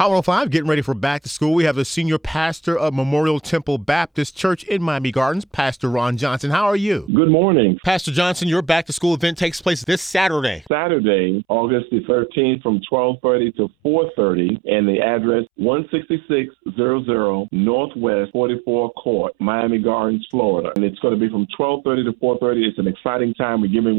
Hot 105, getting ready for back to school. We have the senior pastor of Memorial Temple Baptist Church in Miami Gardens, Pastor Ron Johnson. How are you? Good morning. Pastor Johnson, your back to school event takes place this Saturday. Saturday, August the 13th from 12:30 to 4:30 and the address 16600 Northwest 44 Court, Miami Gardens, Florida. And it's going to be from 12:30 to 4:30. It's an exciting time. We're giving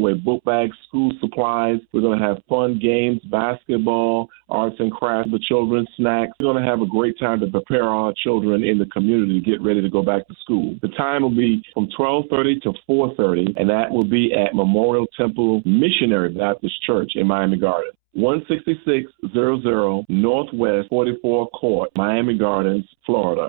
away book bags, school supplies. We're going to have fun games, basketball, arts and crafts for children, snacks. We're going to have a great time to prepare our children in the community to get ready to go back to school. The time will be from 12:30 to 4:30, and that will be at Memorial Temple Missionary Baptist Church in Miami Gardens. 16600 Northwest 44 Court, Miami Gardens, Florida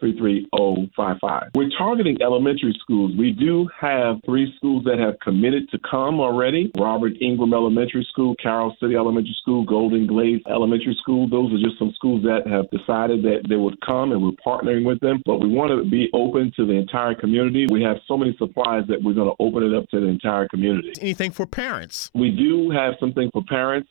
33055. We're targeting elementary schools. We do have three schools that have committed to come already Robert Ingram Elementary School, Carol City Elementary School, Golden Glades Elementary School. Those are just some schools that have decided that they would come and we're partnering with them. But we want to be open to the entire community. We have so many supplies that we're going to open it up to the entire community. Anything for parents? We do have something for parents,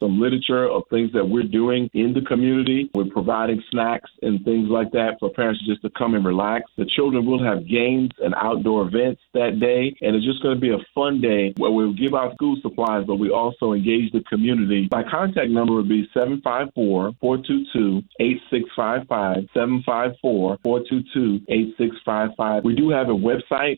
some literature of things that we're doing in the community. We're providing snacks and things like that for parents just to come and relax. The children will have games and outdoor events that day, and it's just going to be a fun day where we'll give out school supplies, but we also engage the community. My contact number would be 754 422 8655. 754 422 8655. We do have a website,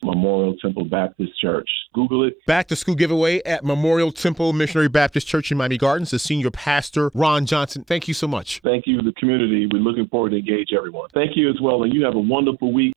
Memorial Temple Baptist Church. Google it. Back to school giveaway at Memorial Temple Missionary Baptist Church in Miami Gardens. The senior pastor, Ron Johnson. Thank you so much. Thank you, the community. We're looking forward to engage everyone. Thank you as well, and you have a wonderful week.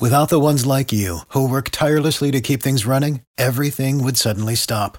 Without the ones like you, who work tirelessly to keep things running, everything would suddenly stop.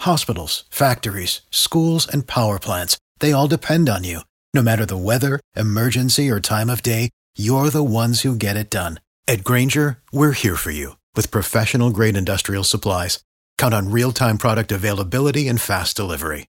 Hospitals, factories, schools, and power plants, they all depend on you. No matter the weather, emergency, or time of day, you're the ones who get it done. At Grainger, we're here for you with professional grade industrial supplies. Count on real time product availability and fast delivery.